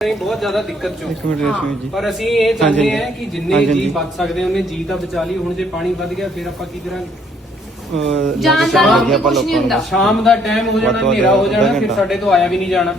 ਨਹੀਂ ਬਹੁਤ ਜ਼ਿਆਦਾ ਦਿੱਕਤ ਚੋਂ। ਇੱਕ ਮਿੰਟ ਰੇਸ਼ਮੀ ਜੀ। ਪਰ ਅਸੀਂ ਇਹ ਚਾਹੁੰਦੇ ਹਾਂਜੀ, ਹਾਂ ਕਿ ਜਿੰਨੇ ਹਾਂਜੀ, ਜੀ ਹਾਂਜੀ। ਬਚ ਸਕਦੇ ਉਹਨੇ ਜੀ ਤਾਂ ਬਚਾ ਲਈ ਹੁਣ ਜੇ ਪਾਣੀ ਵੱਧ ਗਿਆ ਫਿਰ ਆਪਾਂ ਕੀ ਕਰਾਂਗੇ? ਅਹ, ਜਾਣ ਲੱਗ ਦਾ ਜਾਣਾ ਲੋਕੀ ਆਪਾਂ ਕੁਛ ਨਹੀਂ ਲੋਕਾਂ ਨੂੰ। ਹੁੰਦਾ। ਸ਼ਾਮ ਦਾ ਟਾਈਮ ਹੋ ਜਾਣਾ ਵੱਧ ਤੋਂ ਵੱਧ ਹਨੇਰਾ ਹੋ ਅੱਧਾ ਜਾਣਾ ਫਿਰ ਘੰਟਾ। ਸਾਡੇ ਤੋਂ ਆਇਆ ਵੀ ਨਹੀਂ ਜਾਣਾ।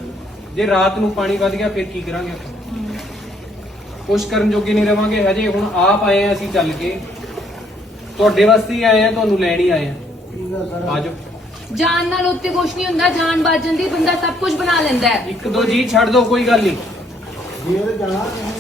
ਜੇ ਰਾਤ ਨੂੰ ਪਾਣੀ ਵੱਧ ਗਿਆ ਫਿਰ ਕੀ ਕਰਾਂਗੇ ਆਪਾਂ? ਕੁਛ ਕਰਨ ਜੋਗੇ ਨਹੀਂ ਰਵਾਂਗੇ ਹਜੇ ਹੁਣ ਆਪ ਆਏ ਆ ਅਸੀਂ ਚੱਲ ਕੇ। ਤੁਹਾਡੇ ਵਾਸਤੇ ਹੀ ਆਏ ਆ ਤੁਹਾਨੂੰ ਲੈਣ ਹੀ ਆਏ ਆ। ਆਜੋ ਜਾਨ ਨਾਲ ਉੱਤੇ ਕੁਛ ਨਹੀਂ ਹੁੰਦਾ ਜਾਨ ਬਚ ਜਾਂਦੀ ਬੰਦਾ ਸਭ ਕੁਝ ਬਣਾ ਲੈਂਦਾ ਹੈ। ਇੱਕ ਦੋ ਜੀ ਛੱਡ ਦੋ ਕੋਈ ਗੱਲ ਨਹੀਂ।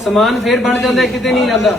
ਸਮਾਨ ਫੇਰ ਬਣ ਜਾਂਦਾ ਹੈ, ਕਿਤੇ ਨਹੀਂ ਜਾਂਦਾ।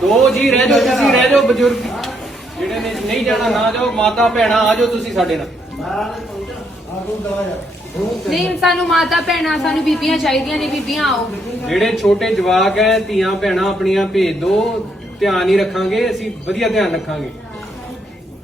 ਦੋ ਜੀ ਰਹਿ ਜਾਓ ਤੁਸੀਂ ਰਹਿ ਜਾਓ ਬਜ਼ੁਰਗ। ਜਿਹੜੇ ਨੇ ਨਹੀਂ ਜਾਣਾ ਨਾ ਜਾਓ ਮਾਤਾ ਭੈਣਾ ਆ ਜਾਓ ਤੁਸੀਂ ਸਾਡੇ ਨਾਲ। ਨਹੀਂ ਸਾਨੂੰ ਮਾਤਾ ਭੈਣਾਂ ਸਾਨੂੰ ਬੀਬੀਆਂ ਚਾਹੀਦੀਆਂ ਨੇ ਬੀਬੀਆਂ ਆਓ। ਜਿਹੜੇ ਛੋਟੇ ਜਵਾਕ ਐ ਧੀਆਂ ਭੈਣਾਂ ਆਪਣੀਆਂ ਭੇਜ ਦੋ ਧਿਆਨ ਹੀ ਰੱਖਾਂਗੇ ਅਸੀਂ ਵਧੀਆ ਧਿਆਨ ਰੱਖਾਂਗੇ।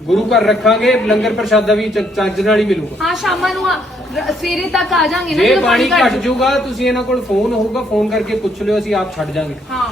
ਗੁਰੂ ਘਰ ਰੱਖਾਂਗੇ ਲੰਗਰ ਪ੍ਰਸ਼ਾਦਾ ਵੀ ਚ- ਚੱਜ ਨਾਲ ਹੀ ਮਿਲੂਗਾ। ਹਾਂ ਸ਼ਾਮਾਂ ਨੂੰ ਆ- ਰ- ਸਵੇਰੇ ਤੱਕ ਆ ਜਾਾਂਗੇ ਨਾ ਜੇ ਜਦੋਂ ਪਾਣੀ ਘਟ ਜੂ- ਜਾਊਗਾ ਤੁਸੀਂ ਇਹਨਾਂ ਕੋਲ ਫੋਨ ਹੋਊਗਾ ਫੋਨ ਕਰਕੇ ਪੁੱਛ ਲਿਓ ਅਸੀਂ ਆਪ ਛੱਡ ਜਾਾਂਗੇ। ਹਾਂ।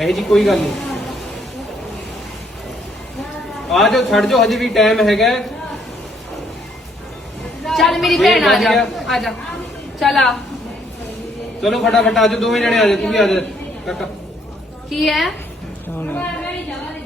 ਇਹੋ ਜੀ ਕੋਈ ਗੱਲ ਨਹੀਂ। ਆ ਜਾਓ ਛੱਡ ਜਾਓ ਹਜੇ ਵੀ ਟਾਈਮ ਹੈਗਾ। ਹੈ। ਚੱਲ ਮੇਰੀ ਭੈਣ ਆ ਜਾ। ਆ ਜਾ। ਚੱਲ ਆ। ਚਲੋ ਫਟਾਫਟ ਆ ਜਾਓ ਦੋਵੇਂ ਜਣੇ ਆ ਜਾਓ ਤੂੰ ਵੀ ਆ ਜਾ ਕਾਕਾ ਕੀ ਹੈ?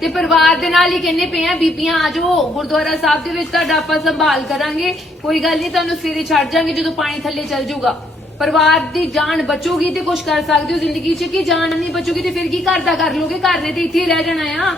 ਤੇ ਪਰਿਵਾਰ ਦੇ ਨਾਲ ਹੀ ਕਹਿੰਦੇ ਪਏ ਆ ਬੀਬੀਆਂ ਆ ਜਾਓ ਗੁਰਦੁਆਰਾ ਸਾਹਿਬ ਦੇ ਵਿੱਚ ਤੁਹਾਡਾ ਆਪਾਂ ਸੰਭਾਲ ਕਰਾਂਗੇ। ਕੋਈ ਗੱਲ ਨਹੀਂ ਤੁਹਾਨੂੰ ਸਵੇਰੇ ਛੱਡ ਜਾਾਂਗੇ ਜਦੋਂ ਪਾਣੀ ਥੱਲੇ ਚੱਲ ਜਾਊਗਾ। ਪਰਿਵਾਰ ਦੀ ਜਾਨ ਬਚੂਗੀ ਤੇ ਕੁਝ ਕਰ ਸਕਦੇ ਹੋ ਜ਼ਿੰਦਗੀ 'ਚ। ਕੀ ਜਾਨ ਨਹੀਂ ਬਚੂਗੀ ਤੇ ਫਿਰ ਕੀ ਘਰ ਦਾ ਕਰ ਲੋਗੇ ਘਰ ਨੇ ਤੇ ਇੱਥੇ ਹੀ ਰਹਿ ਜਾਣਾ ਆ।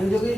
ਅੰਜੋ ਕਿ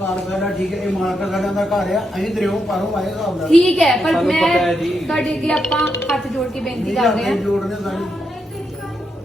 ਘਰ ਸਾਡਾ ਠੀਕ ਹੈ ਇਹ ਮਾਲਕਾ ਸਾਡਾ ਦਾ ਘਰ ਆ ਅਸੀਂ ਦਰਿਓ ਪਾਰੋਂ ਆਏ ਹਿਸਾਬ ਨਾਲ ਠੀਕ ਹੈ ਪਰ ਸਾਨੂੰ ਮੈਂ। ਤੁਹਾਡੇ ਅੱਗੇ ਆਪਾਂ ਹੱਥ ਜੋੜ ਕੇ ਬੇਨਤੀ ਕਰਦੇ ਜੋੜਨੇ ਸਾਡੀ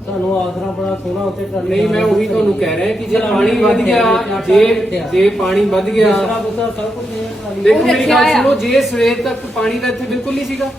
ਤੁਹਾਨੂੰ ਆਸਰਾ ਬੜਾ ਸੋਹਣਾ ਉੱਤੇ ਕਰ ਨਹੀਂ ਮੈਂ ਉਹੀ ਤੁਹਾਨੂੰ ਕਹਿ ਰਿਹਾ ਕਿ ਜੇ ਪਾਣੀ ਵੱਧ ਗਿਆ ਜੇ ਜੇ ਪਾਣੀ ਵੱਧ ਗਿਆ। ਸਭ ਕੁਝ ਇਹ ਟਰਾਲੀ ਦੇਖੋ ਮੇਰੀ ਗੱਲ। ਸੁਣੋ ਜੇ ਸਵੇਰ ਤੱਕ ਪਾਣੀ ਦਾ ਇੱਥੇ ਬਿਲਕੁਲ ਨਹੀਂ ਸੀਗਾ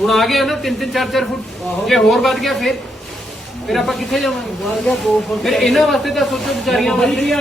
ਹੁਣ ਆ ਗਿਆ ਨਾ 3-3 4-4 ਫੁੱਟ। ਜੇ ਹੋਰ ਵੱਧ ਗਿਆ ਫਿਰ? ਫਿਰ ਆਪਾਂ ਕਿੱਥੇ ਜਾਵਾਂਗੇ? ਮਾਰ ਗਿਆ ਦੋ ਫੁੱਟ। ਫਿਰ ਇਹਨਾਂ ਵਾਸਤੇ ਤਾਂ ਸੋਚੋ ਵਿਚਾਰੀਆਂ ਵਾਸਤੇ ਆ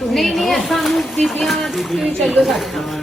ਤੁਸੀਂ ਨਹੀਂ ਨਹੀਂ ਸਾਨੂੰ ਬੀਬੀਆਂ ਤੁਸੀਂ ਚੱਲੋ ਸਾਡੇ ਨਾਲ।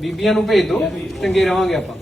ਬੀਬੀਆਂ ਨੂੰ ਭੇਜ ਦਿਓ ਚੰਗੇ ਰਵਾਂਗੇ ਆਪਾਂ।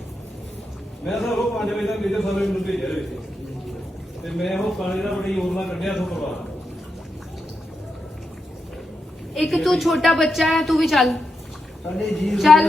ਮੈਂ ਸਰ ਉਹ 5 ਵਜੇ ਤੱਕ ਲੀਡਰ ਸਾਹਿਬ ਨੇ ਮੈਨੂੰ ਭੇਜਿਆ ਦੇ ਵਿੱਚ ਤੇ ਮੈਂ ਉਹ ਪਾਣੀ ਦਾ ਬੜੀ ਯੋਜਨਾ ਕੱਢਿਆ ਤੋਂ ਪਰਵਾਹ ਇੱਕ ਤੂੰ ਛੋਟਾ ਬੱਚਾ ਹੈ ਤੂੰ ਵੀ ਚੱਲ। ਸਾਡੇ ਜੀ ਚੱਲ।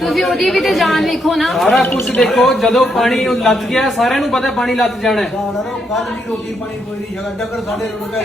ਤੁਸੀਂ ਉਹਦੀ ਵੀ ਤੇ ਜਾਨ ਵੇਖੋ ਨਾ। ਸਾਰਾ ਕੁਝ ਦੇਖੋ ਜਦੋਂ ਪਾਣੀ ਉਹ ਲੱਗ ਗਿਆ ਸਾਰਿਆਂ ਨੂੰ ਪਤਾ ਪਾਣੀ ਲੱਗ ਜਾਣਾ ਹੈ। ਗਾਣਾ ਰੋ ਕੱਲ ਵੀ ਰੋਟੀ ਪਾਣੀ ਕੋਈ ਨਹੀਂ ਜਗਾ ਡੱਕਰ ਸਾਡੇ ਰੁੜ ਗਏ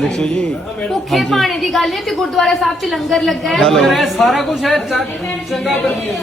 ਦੇਖੋ ਜੀ। ਭੁੱਖੇ ਪਾਣੀ ਦੀ ਗੱਲ ਨਹੀਂ ਤੇ ਗੁਰਦੁਆਰਾ ਸਾਹਿਬ 'ਚ ਲੰਗਰ ਲੱਗਾ ਹੈ। ਸਾਰਾ ਕੁਝ ਹੈ ਚੰਗਾ ਵਧੀਆ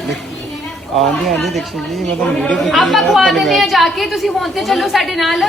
ਆਂਦੀ ਆਂਦੀ ਦੇਖੋ ਜੀ ਮੈਂ ਤੁਹਾਨੂੰ ਵੀਡੀਓ ਆਪਾਂ ਖਵਾ ਦਿੰਦੇ ਆ। ਜਾ ਕੇ ਤੁਸੀਂ ਹੁਣ ਤੇ ਚੱਲੋ ਸਾਡੇ ਨਾਲ।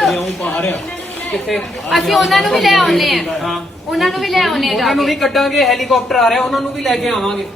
ਕਿੱਥੇ? ਅਸੀਂ ਉਹਨਾਂ ਨੂੰ ਵੀ ਲੈ ਆਉਨੇ ਆ। ਹਾਂ। ਉਹਨਾਂ ਨੂੰ ਵੀ ਲੈ ਆਉਨੇ ਆ ਜਾ ਉਹਨਾਂ ਨੂੰ ਵੀ ਕੱਢਾਂਗੇ ਹੈਲੀਕਾਪਟਰ ਆ ਰਿਹਾ ਉਹਨਾਂ ਨੂੰ ਵੀ ਲੈ ਕੇ ਆਵਾਂਗੇ।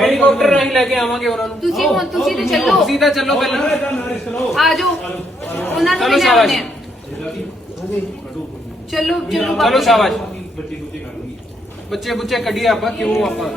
ਹੈਲੀਕਾਪਟਰ ਰਾਹੀਂ ਲੈ ਕੇ ਆਵਾਂਗੇ ਉਹਨਾਂ ਨੂੰ। ਤੁਸੀਂ ਹੁਣ ਤੁਸੀਂ ਤੇ ਚੱਲੋ। ਤੁਸੀਂ ਤਾਂ ਚੱਲੋ ਪਹਿਲਾਂ। ਆ ਜਾਓ। ਉਹਨਾਂ ਨੂੰ ਵੀ ਲੈ। ਆਉਨੇ ਆ। ਚਲੋ ਚਲੋ ਚਲੋ ਸ਼ਾਬਾਸ਼। ਬੱਚੇ ਬੁੱਚੇ ਕੱਢੀਏ ਆਪਾਂ ਕਿਉਂ ਆਪਾਂ?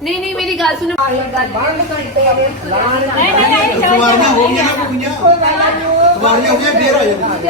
ਨਹੀਂ ਨਹੀਂ ਮੇਰੀ ਗੱਲ ਸੁਣੋ। ਨਹੀਂ ਨਹੀਂ ਨਹੀਂ ਸਵਾਰੀਆਂ ਹੋ ਗਈਆਂ ਨਾ ਕੁੜੀਆਂ ਸਵਾਰੀਆਂ ਹੋ ਗਈਆਂ ਫੇਰ ਆ ਜਾਂਦੀ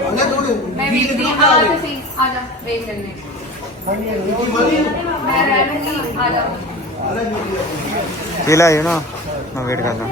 ਉਹਨੇ ਥੋੜੇ ਮੈਂ ਵੇਖਦੀ ਆ ਜਾ ਵੇਖ ਲੈਣੇ ਮੈਂ ਰਹਿ ਲੂੰਗੀ ਆ ਜਾ। ਇਹ ਲੈ ਆਇਓ ਨਾ? ਮੈਂ ਵੇਟ ਕਰਦਾ।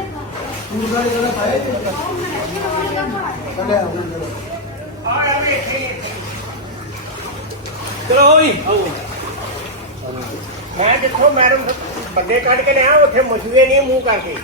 ਚਲੋ ਓਏ। ਮੈਂ ਜਿੱਥੋਂ ਮੈਡਮ ਬੰਦੇ ਕੱਢ ਕੇ ਲਿਆ ਉੱਥੇ ਮਸ਼ੂਏ ਨਹੀਂ ਮੂੰਹ ਕਰਕੇ।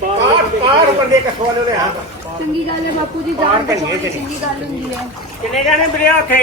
ਕਾਰ ਕਾਰ ਬੰਦੇ ਕਸਵਾ ਲੈ ਹਾਂ ਚੰਗੀ ਗੱਲ ਹੈ ਬਾਪੂ ਜੀ ਜਾਨ ਬਚਾਉਣੀ ਚੰਗੀ ਗੱਲ ਹੁੰਦੀ ਹੈ। ਕਿੰਨੇ ਜਾਣੇ ਮਿਲਿਆ ਉੱਥੇ?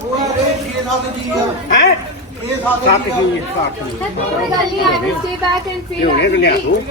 ਉਹ ਇਹ 6-7 ਜੀ ਆ? ਹੈ? ਇਹ 7 ਸੱਤ ਜੀ ਸੱਤ ਜੀ ਕੋਈ ਗੱਲ ਨਹੀਂ I stay back and feel ਲਿਆਉਣੇ ਤੇ ਲਿਆ ਤੂੰ।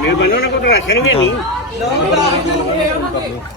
ਮੇਰੇ ਬੰਨੋ ਨਾ ਕੋਈ ਰਾਸ਼ਨ ਵੀ ਨਹੀਂ।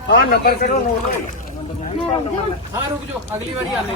ਹਾਂ ਨੰਬਰ ਕਰੋ ਨੋਟ ਹਾਂ ਰੁਕ ਜਾਓ ਅਗਲੀ ਵਾਰੀ ਆਨੇ।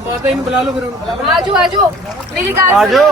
ਮਾਤਾ ਇਹਨੂੰ ਬੁਲਾ ਲਓ ਫਿਰ ਉਹਨੂੰ। ਆਜੋ ਆਜੋ। ਮੇਰੀ ਗੱਲ ਆਜੋ।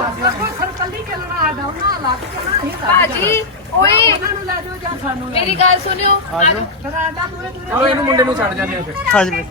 ਬਾਜੀ ਓਏ। ਮੇਰੀ ਗੱਲ ਸੁਣਿਓ। ਆਜੋ ਆਓ ਇਹਨੂੰ ਮੁੰਡੇ ਨੂੰ ਛੱਡ ਜਾਂਦੇ ਆ ਫਿਰ। ਹਾਂਜੀ। ਮੈਂ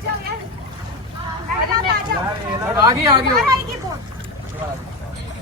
ਆ ਗਈ ਆ ਗਈ ਉਹ।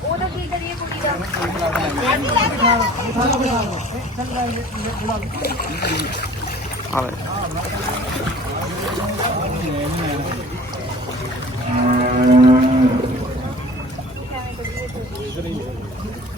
ਉਹਦਾ ਕੀ ਕਰੀਏ ਕੁੜੀ ਦਾ। ਆ ਲੈ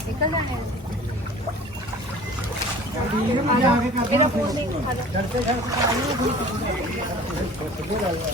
ਨਿਕਲ ਜਾਣੇ ਆ।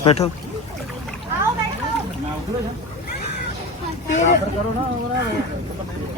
ਬੈਠੋ।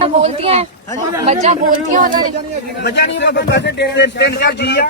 ਬੋਲਤੀਆਂ। ਬੱਚਾ ਬੋਲਤੀਆਂ ਉਹਨਾਂ ਨੇ ਮਜਾ ਨਹੀਂ ਬਾਬਾ ਤਿੰਨ ਤਿੰਨ ਚਾਰ ਜੀ ਆ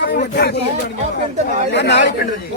ਨਾਲ ਹੀ ਪਿੰਡ ਜੀ।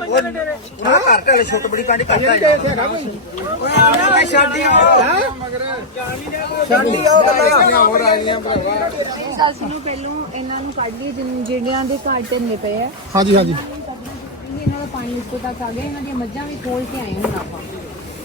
ਉਹ ਘਰ ਢਾਲੇ ਛੋਟ ਬੜੀ ਕਾਂਡੀ ਕਰਦਾ ਹੈ? ਛਾਡੀ ਛਾਡੀ ਉਹ ਗੱਲਾਂ। ਹੋਰ ਆਈਆਂ ਭਰਾਵਾ। ਸੱਸ ਨੂੰ ਪਹਿਲੋਂ ਇਹਨਾਂ ਨੂੰ ਕੱਢ ਲਈ ਜਿਨ- ਜਿਹੜਿਆਂ ਦੇ ਘਰ ਢੰਨੇ ਪਏ ਆ। ਹਾਂਜੀ ਹਾਂਜੀ। ਇਹਨਾਂ ਦਾ ਪਾਣੀ ਉੱਤੋਂ ਤੱਕ ਆ ਗਿਆ ਇਹਨਾਂ ਦੀਆਂ ਮੱਝਾਂ ਵੀ ਖੋਲ ਕੇ ਆਏ ਹੁਣ ਆਪਾਂ।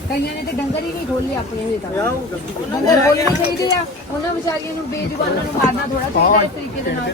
ਕਈਆਂ ਨੇ ਤੇ ਡੰਗਰ ਹੀ ਨਹੀਂ ਖੋਲੇ ਆਪਣੇ ਹਜੇ ਤੱਕ। ਡੰਗਰ ਖੋਲਣੇ ਚਾਹੀਦੇ ਆ। ਉਹਨਾਂ ਵਿਚਾਰੀਆਂ ਨੂੰ ਬੇਜ਼ੁਬਾਨਾਂ ਨੂੰ ਮਾਰਨਾ ਥੋੜਾ ਚਾਹੀਦਾ ਇਸ ਤਰੀਕੇ ਦੇ ਨਾਲ।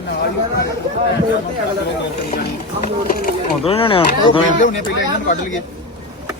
ਉਧਰੋਂ ਜਾਣਿਆ ਉਧਰੋਂ ਪਹਿਲੇ ਹੁਣੇ ਪਹਿਲਾਂ ਇਹਨਾਂ ਨੂੰ ਕੱਢ ਲਈਏ।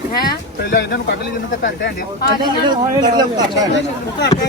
ਹੈ ਪਹਿਲਾਂ ਇਹਨਾਂ ਨੂੰ ਕੱਢ ਲਈ ਜਿਹਨਾਂ ਤੇ ਘਰ ਢਾਂਦੇ ਆ ਦੇ ਨਾਲ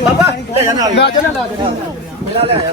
ਬਾਬਾ ਲੈ ਜਾ ਨਾਲ ਲੈ ਜਾ ਲੈ ਜਾ ਮੇਰਾ ਲੈ ਆਇਆ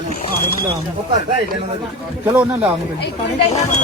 ਉਹ ਘਰ ਦਾ ਇਹਨਾਂ ਦਾ ਚਲੋ ਉਹਨਾਂ ਲੈ ਆਉਂਗੇ ਇੱਕ ਮਿੰਟ ਇਹਨਾਂ ਨੂੰ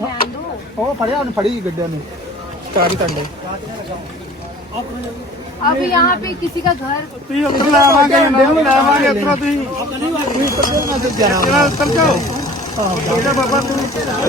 ਲੈਣ ਦੋ ਉਹ ਫੜਿਆ ਉਹਨੇ ਫੜੀ ਗੱਡਿਆਂ ਨੇ ਚਾਰ ਕੰਡੇ अभी यहाँ पे किसी का घर ਤੁਸੀਂ ਉੱਤਰ ਲਾਵਾਂਗੇ ਮੁੰਡੇ ਨੂੰ ਲਾਵਾਂਗੇ ਉੱਤਰੋਂ ਤੁਸੀਂ ਉੱਤਰ ਜਾਓ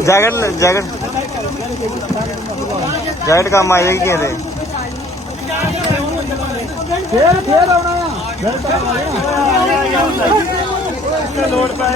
ਜੈਕਟ ਜੈਕਟ। ਜੈਕਟ ਕੰਮ ਆ ਜਾਏਗੀ ਕਿਹਦੇ ਫੇਰ ਫੇਰ ਆਉਣਾ ਆ। ਫਿਰ ਕੰਮ ਆਇਆ ਲੋੜ ਪੈ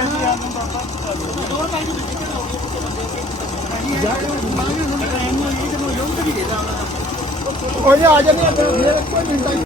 ਉਹ ਜੇ ਆ ਜਾਂਦੇ ਆ ਫਿਰ ਫੇਰ ਕੋਈ ਮਿੰਟਾਂ